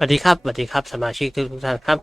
สวัสดีครับสวัสดีครับสมาชิกทุกทุกท่านครับ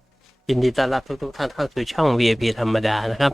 ยินดีต้อนรับทุกทุกท่านเข้าสู่ช่อง VIP ธรรมดานะครับ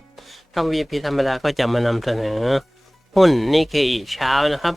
ช่อง VIP ธรรมดาก็จะมานำเสนอ หุ้นนิเคอิเช้านะครับ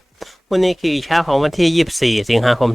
หุ้นนิเคอิเช้าของวันที่ 24 สิงหาคม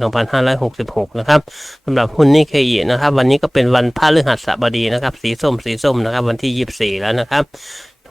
2566 นะครับสำหรับหุ้นนิเคอินะครับ วันนี้ก็เป็นวันพฤหัสบดีนะครับ สีส้มสีส้มนะครับ วันที่ 24 แล้วนะครับ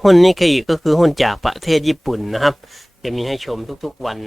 หุ้นนิเคอิก็คือหุ้นจากประเทศญี่ปุ่นนะครับ จะมีให้ชมทุกๆวัน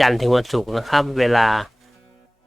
จันทร์ถึงวันศุกร์นะครับ เวลา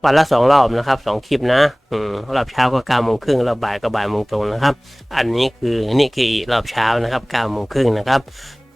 วันละสองรอบนะครับสองคลิปนะอืมรอบเช้าก็เก้าโมงครึ่งรอบบ่ายก็บ่ายโมงตรงนะครับ อันนี้คือนิเคอีรอบเช้านะครับเก้าโมงครึ่งนะครับ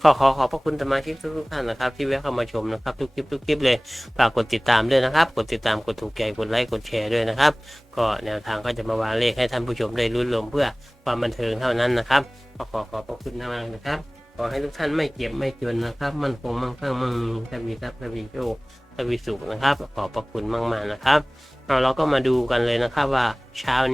ขอขอขอบพระคุณสมาชิกทุกท่านนะครับ ที่แวะเข้ามาชมนะครับ ทุกคลิปทุกคลิปเลยฝากกดติดตามด้วยนะครับ กดติดตามกดถูกใจกดไลค์กดแชร์ด้วยนะครับ ก็แนวทางก็จะมาวางเลขให้ท่านผู้ชมได้ลุ้นลมเพื่อความบันเทิงเท่านั้นนะครับก็ขอขอบพระคุณมากนะครับ ขอให้ทุกท่านไม่เจ็บไม่จนนะครับ มันคงมั่งคั่งมั่งมีทวีทรัพย์ทวีโชคทวีสุขนะครับ ขอบพระคุณมากๆนะครับเอาเราก็มาดูกันเลยนะครับว่าเช้า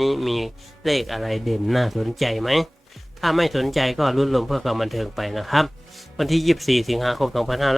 นี้มีเลขอะไรเด่นน่าสนใจไหมถ้าไม่สนใจก็รุ่นลมเพื่อความบันเทิงไปนะครับ วันที่ 24 สิงหาคม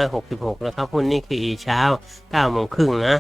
2566 นะครับหุ้นนี่คืออีเช้า9โมงครึ่งนะ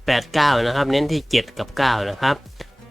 789 นะครับ เน้นที่ 7 กับ 9 นะครับ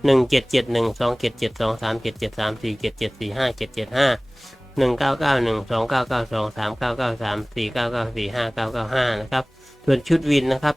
1771 2772 3773 4774 5775 5995นะครับส่วนชุดวินนะครับ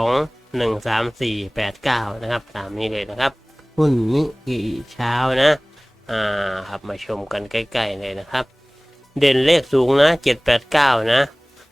72หนึ่งสามสี่แปดเก้านะครับตามนี้เลยนะครับหุ้นนี้กี่เช้านะอ่าครับมาชมกันใกล้ๆเลยนะครับ เด่นเลขสูงนะเจ็ดแปดเก้านะ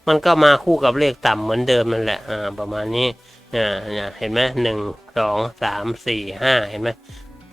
มันก็มาคู่กับเลขต่ำเหมือนเดิมนั่นแหละอ่าประมาณนี้อ่าเนี่ยเห็นไหมหนึ่งสองสามสี่ห้าเห็นไหม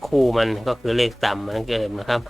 คู่มันก็คือเลขต่ำเหมือนเดิมนะครับ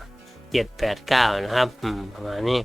เจ็ดแปดเก้านะครับประมาณนี้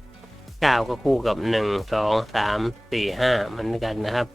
เก้าก็คู่กับหนึ่งสองสามสี่ห้าเหมือนกันนะครับ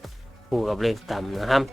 คู่กับเลขต่ำนะครับ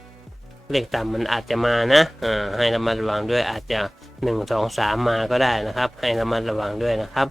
เลขต่ำมันอาจจะมานะาให้ระมัดระวังด้วยอาจจะหนึ่งสองสามมาก็ได้นะครับ ให้ระมัดระวังด้วยนะครับ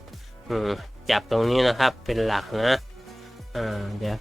จับตรงนี้นะครับเป็นหลักนะเดี๋ยว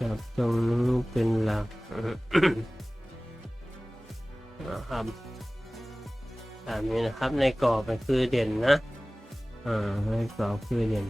จับตรงนี้เป็นหลักนะครับ ตามนี้นะครับ ในกรอบมันคือเด่นนะ อ่า ในกรอบคือเด่น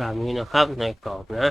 ตามนี้นะครับ ในกรอบนะ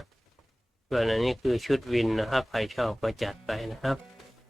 ส่วนอันนี้คือชุดวินนะครับ ใครชอบก็จัดไปนะครับ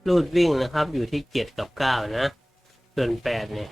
รูดวิ่งนะครับ อยู่ที่เจ็ดกับเก้านะ ส่วนแปดเนี่ย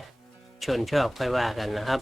ชนชอบค่อยว่ากันนะครับ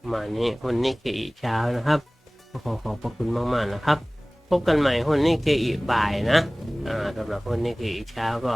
ประมาณนี้หุ้นนิเคอีเช้านะครับ ขอขอบพระคุณมากๆนะครับ พบกันใหม่หุ้นนิเคอีบ่ายนะอ่าสำหรับหุ้นนิเคอีเช้าก็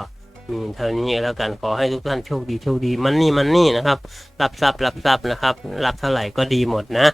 มีเท่านี้แล้วกันขอให้ทุกท่านโชคดีโชคดีมันนี่มันนี่นะครับ รับทรัพย์รับทรัพย์นะครับ รับเท่าไหร่ก็ดีหมดนะ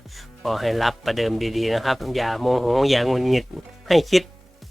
ขอให้รับประเดิมดีๆนะครับ อย่าโมโหอย่างงุนงิดให้คิด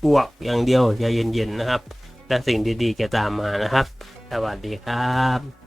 บวกอย่างเดียวอย่าเย็นๆนะครับ และสิ่งดีๆจะตามมานะครับ สวัสดีครับ